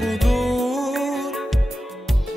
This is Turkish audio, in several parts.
budur.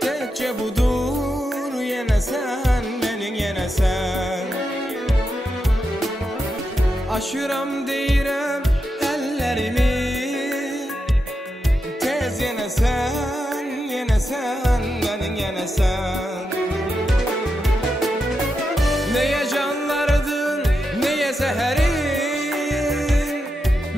Tekçe budur Yine sen benim yine sen. Aşıram deyirəm ellerimi. Tez yine sen Yine sen benim yine sen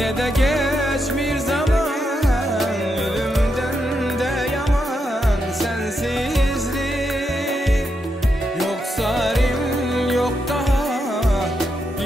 ne de geçmir zaman Ölümden de yaman sensizlik. Yok sarim yok daha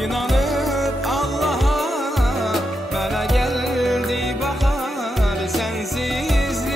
inanıp Allah'a. Bana geldi bahar sensizlik.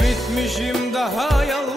Bitmişim daha yalnızlıktan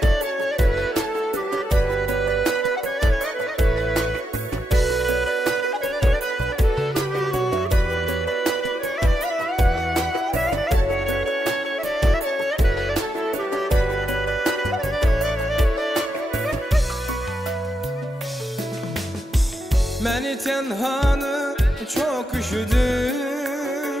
Beni tenhanı çok üşüdüm.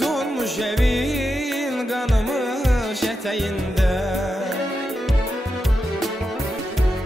Donmuş evin kanımış eteğinde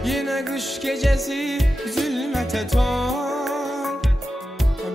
Yine kış gecesi zulmete ton.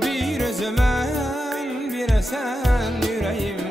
Bir özümen bir esen yüreğimde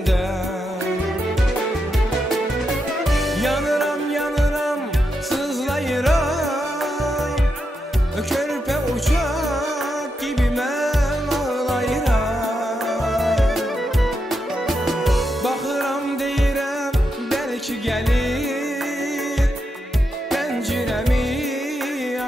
Pəncirəmi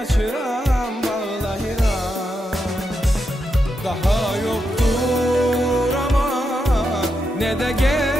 açıram bağlayıram Daha yoktur ama ne de geçmir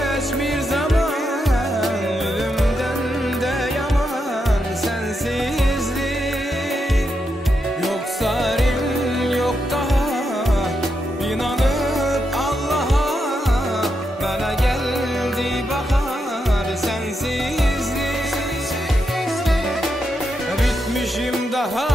Bitmişim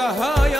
daha yalnızlıktan Gel gülüm